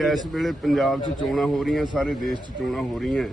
ਇਸ ਵੇਲੇ ਪੰਜਾਬ 'ਚ ਚੋਣਾਂ ਹੋ ਰਹੀਆਂ, ਸਾਰੇ ਦੇਸ਼ 'ਚ ਚੋਣਾਂ ਹੋ ਰਹੀਆਂ।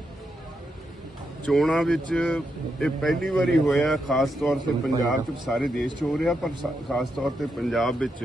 ਚੋਣਾਂ ਵਿੱਚ ਇਹ ਪਹਿਲੀ ਵਾਰੀ ਹੋਇਆ, ਖਾਸ ਤੌਰ ਤੇ ਪੰਜਾਬ 'ਚ ਸਾਰੇ ਦੇਸ਼ 'ਚ ਹੋ ਰਿਹਾ, ਪਰ ਖਾਸ ਤੌਰ ਤੇ ਪੰਜਾਬ ਵਿੱਚ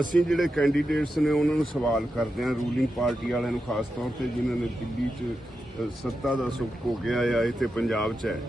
ਅਸੀਂ ਜਿਹੜੇ ਕੈਂਡੀਡੇਟਸ ਨੇ ਉਹਨਾਂ ਨੂੰ ਸਵਾਲ ਕਰਦੇ ਹਾਂ, ਰੂਲਿੰਗ ਪਾਰਟੀ ਵਾਲਿਆਂ ਨੂੰ, ਖਾਸ ਤੌਰ ਤੇ ਜਿਨ੍ਹਾਂ ਨੇ ਦਿੱਲੀ 'ਚ ਸੱਤਾ ਦਾ ਸੁੱਖ ਹੋ ਗਿਆ ਆ ਇੱਥੇ ਪੰਜਾਬ 'ਚ ਹੈ।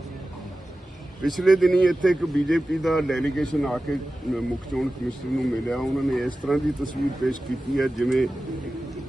ਪਿਛਲੇ ਦਿਨੀ ਇੱਥੇ ਇੱਕ ਬੀਜੇਪੀ ਦਾ ਡੈਲੀਗੇਸ਼ਨ ਆ ਕੇ ਮੁੱਖ ਚੋਣ ਕਮਿਸ਼ਨਰ ਨੂੰ ਮਿਲਿਆ। ਉਹਨਾਂ ਨੇ ਇਸ ਤਰ੍ਹਾਂ ਦੀ ਤਸਵੀਰ ਪੇਸ਼ ਕੀਤੀ ਹੈ, ਜਿਵੇਂ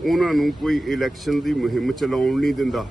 ਉਹਨਾਂ ਨੂੰ ਕੋਈ ਇਲੈਕਸ਼ਨ ਦੀ ਮੁਹਿੰਮ ਚਲਾਉਣ ਨਹੀਂ ਦਿੰਦਾ।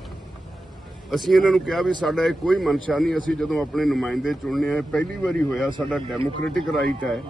ਅਸੀਂ ਇਹਨਾਂ ਨੂੰ ਕਿਹਾ ਵੀ ਸਾਡਾ ਇਹ ਕੋਈ ਮਨਸ਼ਾ ਨਹੀਂ, ਅਸੀਂ ਜਦੋਂ ਆਪਣੇ ਨੁਮਾਇੰਦੇ ਚੁਣਨੇ ਆ ਪਹਿਲੀ ਵਾਰੀ ਹੋਇਆ, ਸਾਡਾ ਡੈਮੋਕ੍ਰੈਟਿਕ ਰਾਈਟ ਹੈ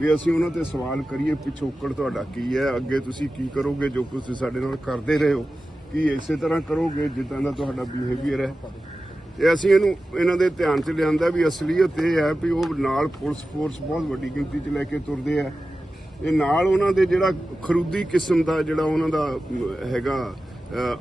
ਵੀ ਅਸੀਂ ਉਹਨਾਂ ਤੇ ਸਵਾਲ ਕਰੀਏ, ਪਿਛੋਕੜ ਤੁਹਾਡਾ ਕੀ ਹੈ, ਅੱਗੇ ਤੁਸੀਂ ਕੀ ਕਰੋਗੇ, ਜੋ ਕੁਝ ਤੁਸੀਂ ਸਾਡੇ ਨਾਲ ਕਰਦੇ ਰਹੇ ਹੋ, ਕੀ ਇਸੇ ਤਰ੍ਹਾਂ ਕਰੋਗੇ, ਜਿੱਦਾਂ ਦਾ ਤੁਹਾਡਾ ਬਿਹੇਵੀਅਰ ਹੈ। ਤੇ ਅਸੀਂ ਇਹਨੂੰ, ਇਹਨਾਂ ਦੇ ਧਿਆਨ 'ਚ ਲਿਆਂਦਾ ਵੀ ਅਸਲੀਅਤ ਇਹ ਹੈ ਵੀ ਉਹ ਨਾਲ ਪੁਲਿਸ ਫੋਰਸ ਬਹੁਤ ਵੱਡੀ ਗਿਣਤੀ 'ਚ ਲੈ ਕੇ ਤੁਰਦੇ ਆ। ਇਹ ਨਾਲ ਉਹਨਾਂ ਦੇ ਜਿਹੜਾ ਖਰੂਦੀ ਕਿਸਮ ਦਾ ਜਿਹੜਾ ਉਹਨਾਂ ਦਾ ਹੈਗਾ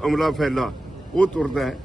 ਅਮਲਾ ਫੈਲਾ, ਉਹ ਤੁਰਦਾ ਹੈ।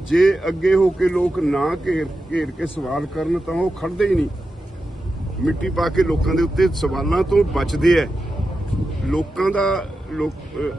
ਜੇ ਅੱਗੇ ਹੋ ਕੇ ਲੋਕ ਨਾ ਘੇਰ ਘੇਰ ਕੇ ਸਵਾਲ ਕਰਨ ਤਾਂ ਉਹ ਖੜਦੇ ਹੀ ਨਹੀਂ। ਮਿੱਟੀ ਪਾ ਕੇ ਲੋਕਾਂ ਦੇ ਉੱਤੇ ਸਵਾਲਾਂ ਤੋਂ ਬਚਦੇ ਐ ਲੋਕਾਂ ਦਾ ਲੋਕ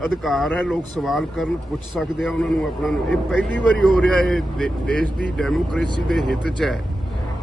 ਅਧਿਕਾਰ ਹੈ, ਲੋਕ ਸਵਾਲ ਕਰਨ ਪੁੱਛ ਸਕਦੇ ਆ, ਉਹਨਾਂ ਨੂੰ ਆਪਣਾ ਨੂੰ। ਇਹ ਪਹਿਲੀ ਵਾਰੀ ਹੋ ਰਿਹਾ ਇਹ ਦੇ- ਦੇਸ਼ ਦੀ ਡੈਮੋਕ੍ਰੇਸੀ ਦੇ ਹਿੱਤ 'ਚ ਹੈ।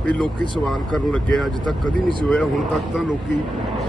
ਵੀ ਲੋਕੀ ਸਵਾਲ ਕਰਨ ਲੱਗੇ ਅੱਜ ਤੱਕ ਕਦੀ ਨਹੀਂ ਸੀ ਹੋਇਆ। ਹੁਣ ਤੱਕ ਤਾਂ ਲੋਕੀ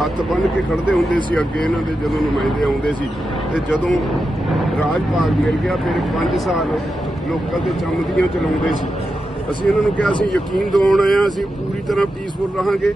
ਹੱਥ ਬੰਨ੍ਹ ਕੇ ਖੜਦੇ ਹੁੰਦੇ ਸੀ। ਅੱਗੇ ਇਹਨਾਂ ਦੇ ਜਦੋਂ ਨੁਮਾਇੰਦੇ ਆਉਂਦੇ ਸੀ। ਤੇ ਜਦੋਂ ਰਾਜ ਭਾਗ ਮਿਲ ਗਿਆ, ਫਿਰ 5 ਸਾਲ ਲੋਕਾਂ ਤੇ ਚਮਦੀਆਂ ਚਲਾਉਂਦੇ ਸੀ। ਅਸੀਂ ਇਹਨਾਂ ਨੂੰ ਕਿਹਾ, ਅਸੀਂ ਯਕੀਨ ਦਿਵਾਉਣ ਆਏ ਆ ਅਸੀਂ ਪੂਰੀ ਤਰ੍ਹਾਂ ਪੀਸਫੁਲ ਰਹਾਂਗੇ।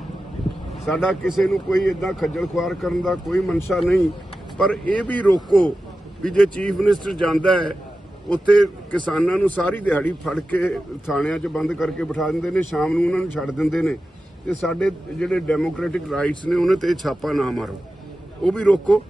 ਸਾਡਾ ਕਿਸੇ ਨੂੰ ਕੋਈ ਇਦਾਂ ਖੱਜਲ ਖੁਆਰ ਕਰਨ ਦਾ ਕੋਈ ਮਨਸ਼ਾ ਨਹੀਂ। ਪਰ ਇਹ ਵੀ ਰੋਕੋ ਵੀ ਜੇ ਚੀਫ ਮਿਨਿਸਟਰ ਜਾਂਦਾ ਹੈ ਉੱਥੇ ਕਿਸਾਨਾਂ ਨੂੰ ਸਾਰੀ ਦਿਹਾੜੀ ਫੜ ਕੇ ਥਾਣਿਆਂ 'ਚ ਬੰਦ ਕਰਕੇ ਬਿਠਾ ਦਿੰਦੇ ਨੇ, ਸ਼ਾਮ ਨੂੰ ਉਹਨਾਂ ਨੂੰ ਛੱਡ ਦਿੰਦੇ ਨੇ। ਤੇ ਸਾਡੇ ਜਿਹੜੇ ਡੈਮੋਕ੍ਰੈਟਿਕ ਰਾਈਟਸ ਨੇ, ਉਹਨਾਂ ਤੇ ਛਾਪਾ ਨਾ ਮਾਰੋ। ਉਹ ਵੀ ਰੋਕੋ।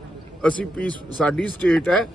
ਅਸੀਂ ਪੀਸ ਸਾਡੀ ਸਟੇਟ ਹੈ।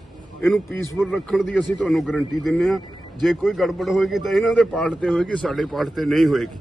ਇਹਨੂੰ ਪੀਸਫੁਲ ਰੱਖਣ ਦੀ ਅਸੀਂ ਤੁਹਾਨੂੰ ਗਾਰੰਟੀ ਦਿੰਨੇ ਆ ਜੇ ਕੋਈ ਗੜਬੜ ਹੋਏਗੀ ਤਾਂ ਇਹਨਾਂ ਦੇ ਪਾਰਟ ਤੇ ਹੋਏਗੀ, ਸਾਡੇ ਪਾਰਟ ਤੇ ਨਹੀਂ ਹੋਏਗੀ।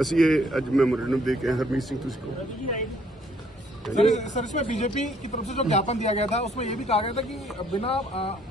ਅਸੀਂ ਇਹ ਅੱਜ ਮੈਮੋਰੈਂਡਮ ਦੇ ਕੇ ਹਰਮੀਤ ਸਿੰਘ, ਤੁਸੀਂ ਕਹੋ। सर सर इसमें बीजेपी की तरफ से जो ज्ञापन दिया गया था उसमें ये भी कहा गया था कि बिना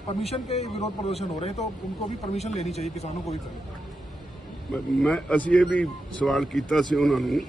परमिशन के विरोध प्रदर्शन हो रहे हैं तो उनको भी परमिशन लेनी चाहिए किसानों को भी चाहिए ਮੈਂ- ਮੈਂ ਅਸੀਂ ਇਹ ਵੀ ਸਵਾਲ ਕੀਤਾ ਸੀ ਉਹਨਾਂ ਨੂੰ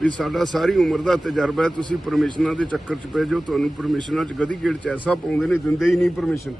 ਵੀ ਸਾਡਾ ਸਾਰੀ ਉਮਰ ਦਾ ਤਜਰਬਾ ਹੈ ਤੁਸੀਂ ਪਰਮਿਸ਼ਨਾਂ ਦੇ ਚੱਕਰ 'ਚ ਪੈ ਜਾਓ ਤੁਹਾਨੂੰ ਪਰਮਿਸ਼ਨਾਂ 'ਚ ਗਦੀ ਗੇੜ 'ਚ ਐਸਾ ਪਾਉਂਦੇ ਨੇ ਦਿੰਦੇ ਹੀ ਨਹੀਂ ਪਰਮਿਸ਼ਨ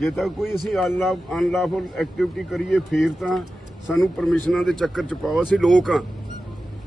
ਜੇ ਤਾਂ ਕੋਈ ਅਸੀਂ ਅਨਲਾਫੁਲ ਐਕਟੀਵਿਟੀ ਕਰੀਏ ਫੇਰ ਤਾਂ ਸਾਨੂੰ ਪਰਮਿਸ਼ਨਾਂ ਦੇ ਚੱਕਰ 'ਚ ਪਾਓ ਅਸੀਂ ਲੋਕ ਆ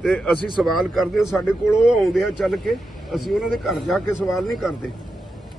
ਤੇ ਅਸੀਂ ਸਵਾਲ ਕਰਦੇ ਹਾਂ ਸਾਡੇ ਕੋਲ ਉਹ ਆਉਂਦੇ ਆ ਚੱਲ ਕੇ ਅਸੀਂ ਉਹਨਾਂ ਦੇ ਘਰ ਜਾ ਕੇ ਸਵਾਲ ਨਹੀਂ ਕਰਦੇ।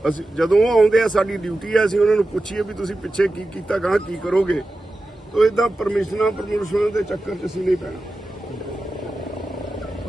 ਅਸੀਂ ਜਦੋਂ ਉਹ ਆਉਂਦੇ ਆ ਸਾਡੀ ਡਿਊਟੀ ਹੈ ਅਸੀਂ ਉਹਨਾਂ ਨੂੰ ਪੁੱਛੀਏ ਵੀ ਤੁਸੀਂ ਪਿੱਛੇ ਕੀ ਕੀਤਾ ਗਾਂ ਕੀ ਕਰੋਗੇ। ਤੋ ਇਦਾਂ ਪਰਮਿਸ਼ਨਾਂ ਪ੍ਰਮੋਸ਼ਨਾਂ ਦੇ ਚੱਕਰ 'ਚ ਅਸੀਂ ਨਹੀਂ ਪੈਣਾ।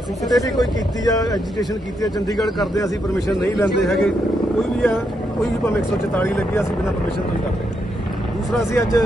ਅਸੀਂ ਕਿਤੇ ਵੀ ਕੋਈ ਕੀਤੀ ਆ ਐਜੂਕੇਸ਼ਨ ਕੀਤੀ ਆ ਚੰਡੀਗੜ੍ਹ ਕਰਦੇ ਆ, ਅਸੀਂ ਪਰਮਿਸ਼ਨ ਨਹੀਂ ਲੈਂਦੇ ਹੈਗੇ। ਕੋਈ ਵੀ ਆ ਕੋਈ ਵੀ ਭਾਵੇਂ 144 ਲੱਗੀ ਆ, ਅਸੀਂ ਬਿਨਾਂ ਪਰਮਿਸ਼ਨ ਤੋਂ ਹੀ ਕਰਦੇ ਦੂਸਰਾ ਅਸੀਂ ਅੱਜ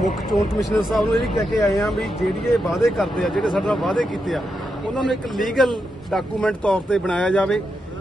ਮੁੱਖ ਚੋਣ ਕਮਿਸ਼ਨਰ ਸਾਹਿਬ ਨੂੰ ਇਹ ਵੀ ਕਹਿ ਕੇ ਆਏ ਆ ਵੀ ਜਿਹੜੇ ਵਾਅਦੇ ਕਰਦੇ ਆ ਜਿਹੜੇ ਸਾਡੇ ਨਾਲ ਵਾਅਦੇ ਕੀਤੇ ਆ ਉਹਨਾਂ ਨੂੰ ਇੱਕ ਲੀਗਲ ਡਾਕੂਮੈਂਟ ਤੌਰ ਤੇ ਬਣਾਇਆ ਜਾਵੇ,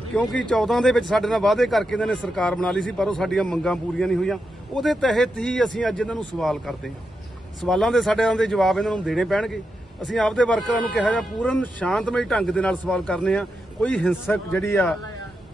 ਕਿਉਂਕਿ 14 ਦੇ ਵਿੱਚ ਸਾਡੇ ਨਾਲ ਵਾਅਦੇ ਕਰਕੇ ਇਹਨਾਂ ਨੇ ਸਰਕਾਰ ਬਣਾ ਲਈ ਸੀ, ਪਰ ਉਹ ਸਾਡੀਆਂ ਮੰਗਾਂ ਪੂਰੀਆਂ ਨਹੀਂ ਹੋਈਆਂ। ਉਹਦੇ ਤਹਿਤ ਹੀ ਅਸੀਂ ਅੱਜ ਇਹਨਾਂ ਨੂੰ ਸਵਾਲ ਕਰਦੇ ਹਾਂ। ਸਵਾਲਾਂ ਦੇ ਸਾਡੇ ਦੇ ਜਵਾਬ ਇਹਨਾਂ ਨੂੰ ਦੇਣੇ ਪੈਣਗੇ। ਅਸੀਂ ਆਪਦੇ ਵਰਕਰਾਂ ਨੂੰ ਕਿਹਾ ਜਾ ਪੂਰਨ ਸ਼ਾਂਤਮਈ ਢੰਗ ਦੇ ਨਾਲ ਸਵਾਲ ਕਰਨੇ ਆ, ਕੋਈ ਹਿੰਸਕ ਜਿਹੜੀ ਆ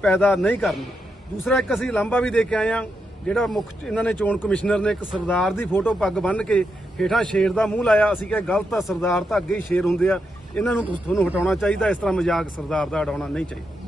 ਪੈਦਾ ਨਹੀਂ ਕਰਨੀ। ਦੂਸਰਾ, ਇੱਕ ਅਸੀਂ ਲਾਂਭਾ ਵੀ ਦੇ ਕੇ ਆਏ ਆ ਜਿਹੜਾ ਮੁੱਖ ਇਹਨਾਂ ਨੇ ਚੋਣ ਕਮਿਸ਼ਨਰ ਨੇ ਇੱਕ ਸਰਦਾਰ ਦੀ ਫੋਟੋ ਪੱਗ ਬੰਨ੍ਹ ਕੇ ਹੇਠਾਂ ਸ਼ੇਰ ਦਾ ਮੂੰਹ ਲਾਇਆ। ਅਸੀਂ ਕਿਹਾ, ਗਲਤ ਆ, ਸਰਦਾਰ ਤਾਂ ਅੱਗੇ ਹੀ ਸ਼ੇਰ ਹੁੰਦੇ ਆ। ਇਹਨਾਂ ਨੂੰ ਤੁਹਾਨੂੰ ਹਟਾਉਣਾ ਚਾਹੀਦਾ ਇਸ ਤਰ੍ਹਾਂ ਮਜ਼ਾਕ ਸਰਦਾਰ ਦਾ ਉਡਾਉਣਾ ਨਹੀਂ ਚਾਹੀਦਾ।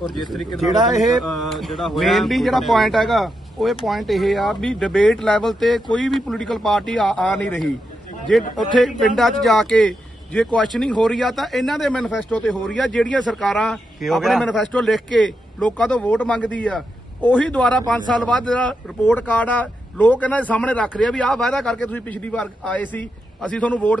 ਔਰ ਜਿਸ ਤਰੀਕੇ ਨਾਲ ਜਿਹੜਾ ਇਹ ਜਿਹੜਾ ਹੋਇਆ ਮੇਨਲੀ ਜਿਹੜਾ ਪੁਆਇੰਟ ਹੈਗਾ ਉਹ ਇਹ ਪੁਆਇੰਟ ਇਹ ਆ ਵੀ ਡਿਬੇਟ ਲੈਵਲ ਤੇ ਕੋਈ ਵੀ ਪੋਲੀਟੀਕਲ ਪਾਰਟੀ ਆ ਆ ਨਹੀਂ ਰਹੀ। ਜੇ ਉੱਥੇ ਪਿੰਡਾਂ 'ਚ ਜਾ ਕੇ ਜੇ ਕੁਐਸਚਨਿੰਗ ਹੋ ਰਹੀ ਆ ਤਾਂ ਇਹਨਾਂ ਦੇ ਮੈਨੀਫੈਸਟੋ ਤੇ ਹੋ ਰਹੀ ਆ ਜਿਹੜੀਆਂ ਸਰਕਾਰਾਂ ਆਪਣੇ ਮੈਨੀਫੈਸਟੋ ਲਿਖ ਕੇ ਲੋਕਾਂ ਤੋਂ ਵੋਟ ਮੰਗਦੀ ਆ ਉਹੀ ਦੁਬਾਰਾ 5 ਸਾਲ ਬਾਅਦ ਜਿਹੜਾ ਰਿਪੋਰਟ ਕਾਰਡ ਆ ਲੋਕ ਇਹਨਾਂ ਦੇ ਸਾਹਮਣੇ ਰੱਖ ਰਹੇ ਆ ਵੀ ਆਹ ਵਾਅਦਾ ਕਰਕੇ ਤੁਸੀਂ ਪਿਛਲੀ ਵਾਰ ਆਏ ਸੀ ਅਸੀਂ ਤੁਹਾਨੂੰ ਵੋਟ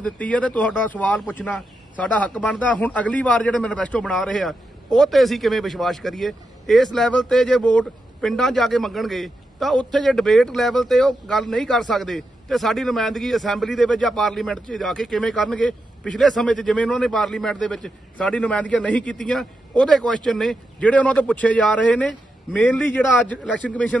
ਦਿੱਤੀ ਹੈ ਤੇ ਤੁਹਾਡਾ ਸਵਾਲ ਪੁੱਛਣਾ। ਸਾਡਾ ਹੱਕ ਬਣਦਾ, ਹੁਣ ਅਗਲੀ ਵਾਰ ਜਿਹੜੇ ਮੈਨੀਫੈਸਟੋ ਬਣਾ ਰਹੇ ਆ, ਉਹ ਤੇ ਅਸੀਂ ਕਿਵੇਂ ਵਿਸ਼ਵਾਸ ਕਰੀਏ? ਇਸ ਲੈਵਲ ਤੇ ਜੇ ਵੋਟ ਪਿੰਡਾਂ ਜਾ ਕੇ ਮੰਗਣਗੇ, ਤਾਂ ਉੱਥੇ ਜੇ ਡਿਬੇਟ ਲੈਵਲ ਤੇ ਉਹ ਗੱਲ ਨਹੀਂ ਕਰ ਸਕਦੇ, ਤੇ ਸਾਡੀ ਨੁਮਾਇੰਦਗੀ ਅਸੈਂਬਲੀ ਦੇ ਵਿੱਚ ਜਾਂ ਪਾਰਲੀਮੈਂਟ 'ਚ ਜਾ ਕੇ ਕਿਵੇਂ ਕਰਨਗੇ? ਪਿਛਲੇ ਸਮੇਂ 'ਚ ਜਿਵੇਂ ਉਹਨਾਂ ਨੇ ਪਾਰਲੀਮੈਂਟ ਦੇ ਵਿੱਚ ਸਾਡੀ ਨੁਮਾਇੰਦਗੀਆਂ ਨਹੀਂ ਕੀਤੀਆਂ, ਉਹਦੇ ਕੁਐਸਚਨ ਨੇ ਜਿਹੜੇ ਉਹਨਾਂ ਤੋਂ ਪੁੱਛੇ ਜਾ ਰਹੇ ਨੇ ਮੇਨਲੀ ਜਿਹੜਾ ਅੱਜ ਇਲੈਕਸ਼ਨ ਕਮਿਸ਼ਨ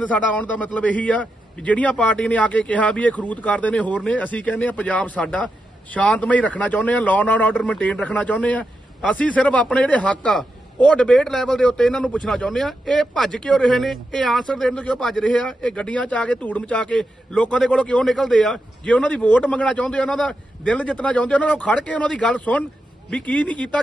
ਦਾ ਸਾਡਾ ਆਉਣ ਦਾ ਮਤਲਬ ਇਹੀ ਆ ਜਿਹੜੀਆਂ ਪਾਰਟੀ ਨੇ ਆ ਕੇ ਕਿਹਾ ਵੀ ਇਹ ਖਰੂਦ ਕਰਦੇ ਨੇ, ਹੋਰ ਨੇ, ਅਸੀਂ ਕਹਿੰਦੇ ਆ ਪੰਜਾਬ ਸਾਡਾ ਸ਼ਾਂਤਮਈ ਰੱਖਣਾ ਚਾਹੁੰਦੇ ਆ ਲਾਅ ਐਂਡ ਆਰਡਰ ਮੇਨਟੇਨ ਰੱਖਣਾ ਚਾਹੁੰਦੇ ਆ। ਅਸੀਂ ਸਿਰਫ ਆਪਣੇ ਜਿਹੜੇ ਹੱਕ ਆ, ਉਹ ਡਿਬੇਟ ਲੈਵਲ ਦੇ ਉੱਤੇ ਇਹਨਾਂ ਨੂੰ ਪੁੱਛਣਾ ਚਾਹੁੰਦੇ ਆ, ਇਹ ਭੱਜ ਕਿਉਂ ਰਹੇ ਨੇ? ਇਹ ਆਨਸਰ ਦੇਣ ਤੋਂ ਕਿਉਂ ਭੱਜ ਰਹੇ ਆ? ਇਹ ਗੱਡੀਆਂ 'ਚ ਆ ਕੇ, ਧੂੜ ਮਚਾ ਕੇ ਲੋਕਾਂ ਦੇ ਕੋਲੋਂ ਕਿਉਂ ਨਿਕਲਦੇ ਆ? ਜੇ ਉਹਨਾਂ ਦੀ ਵੋਟ ਮੰਗਣਾ ਚਾਹੁੰਦੇ ਆ ਉਹਨਾਂ ਦਾ, ਦਿਲ ਜਿੱਤਣਾ ਚਾਹੁੰਦੇ ਆ ਉਹਨਾਂ ਨੂੰ ਖੜ ਕੇ ਉਹਨਾਂ ਦੀ ਗੱਲ ਸੁਣ ਵੀ ਕੀ ਨਹੀਂ ਕੀਤਾ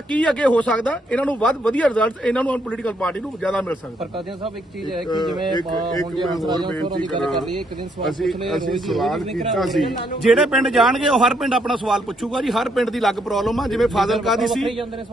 ਕੀ ਅੱਗੇ ਹੋ ਸਕਦਾ? ਇਹਨਾਂ ਨੂੰ ਵੱਧ ਵਧੀਆ ਰਿਜ਼ਲਟ ਇਹਨਾਂ ਨੂੰ ਪੋਲੀਟੀਕਲ ਪਾਰਟੀ ਨੂੰ ਜ਼ਿਆਦਾ ਮਿਲ ਸਕਦਾ। ਪਰ ਕਾਦੀਆਂ ਸਾਹਿਬ ਇੱਕ ਚੀਜ਼ ਹੈ ਕਿ ਜਿਵੇਂ ਇੱਕ- ਅਹ, ਇੱਕ ਹੁਣ ਜੇ ਹੋਰ ਬੇਨਤੀ ਕਰ। ਇੱਕ ਦਿਨ ਸਵਾਲ ਅਸੀਂ- ਪੁੱਛ ਲਏ ਅਸੀਂ ਰੋਜ਼ ਸਵਾਲ ਕੀਤਾ ਸੀ। ਜਿਹੜੇ ਪਿੰਡ ਜਾਣਗੇ ਉਹ ਹਰ ਪਿੰਡ ਆਪਣਾ ਸਵਾਲ ਪੁੱਛੂਗਾ ਜੀ ਹਰ ਪਿੰਡ ਦੀ ਅਲੱਗ ਪ੍ਰੋਬਲਮ ਆ ਜਿਵੇਂ ਫਾਜ਼ਿਲਕਾ ਦੀ ਸੀ।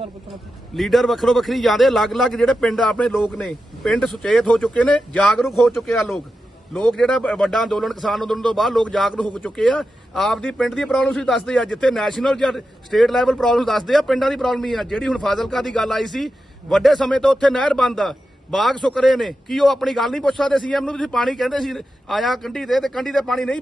ਪੁੱਛਣ। ਲੀਡਰ ਵੱਖਰੋ ਵੱਖਰੀ ਜਾਂਦੇ ਅਲੱਗ-ਅਲੱਗ ਜਿਹੜੇ ਪਿੰਡ ਆਪਣੇ ਲੋਕ ਨੇ ਪਿੰਡ ਸੁਚੇਤ ਹੋ ਚੁੱਕੇ ਨੇ ਜਾਗਰੂਕ ਹੋ ਚੁੱਕੇ ਆ ਲੋਕ। ਲੋਕ ਜਿਹੜਾ ਵੱਡਾ ਅੰਦੋਲਨ ਕਿਸਾਨ ਅੰਦੋਲਨ ਤੋਂ ਬਾਅਦ ਲੋਕ ਜਾਗਰੂਕ ਹੋ ਚੁੱਕੇ ਆ। ਆਪਦੀ ਪਿੰਡ ਦੀ ਪ੍ਰੋਬਲਮ ਸੀ ਦੱਸਦੇ ਆ, ਜਿੱਥੇ ਨੈਸ਼ਨਲ ਜਾਂ ਸਟੇਟ ਲੈਵਲ ਪ੍ਰੋਬਲਮ ਦੱਸਦੇ ਆ, ਪਿੰਡਾਂ ਦੀ ਪ੍ਰੋਬਲਮ ਹੀ ਆ। ਜਿਹੜੀ ਹੁਣ ਫਾਜ਼ਿਲਕਾ ਦੀ ਗੱਲ ਆਈ ਸੀ, ਵੱਡੇ ਸਮੇਂ ਤੋਂ ਉੱਥੇ ਨਹਿਰ ਬੰਦ ਆ। ਬਾਗ ਸੁੱਕ ਰਹੇ ਨੇ। ਕੀ ਉਹ ਆਪਣੀ ਗੱਲ ਨਹੀਂ ਪੁੱਛ ਸਕਦੇ? ਸੀਐਮ ਨੂੰ ਤੁਸੀਂ ਪਾਣੀ ਕਹਿੰਦੇ ਸੀ, ਆਇਆ ਕੰਢੀ ਤੇ ਤੇ ਕੰਢੀ ਤੇ ਪਾਣੀ ਨਹੀਂ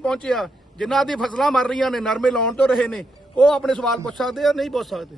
ਪਹੁੰਚਿਆ। ਜਿਨ੍ਹਾਂ ਦੀ ਫਸਲਾਂ ਮਰ ਰਹੀਆਂ ਨੇ, ਨਰਮੇ ਲਾਉਣ ਤੋਂ ਰਹੇ ਨੇ, ਉਹ ਆਪਣੇ ਸਵਾਲ ਪੁੱਛ ਸਕਦੇ ਆ, ਨਹੀਂ ਪੁੱਛ ਸਕਦੇ?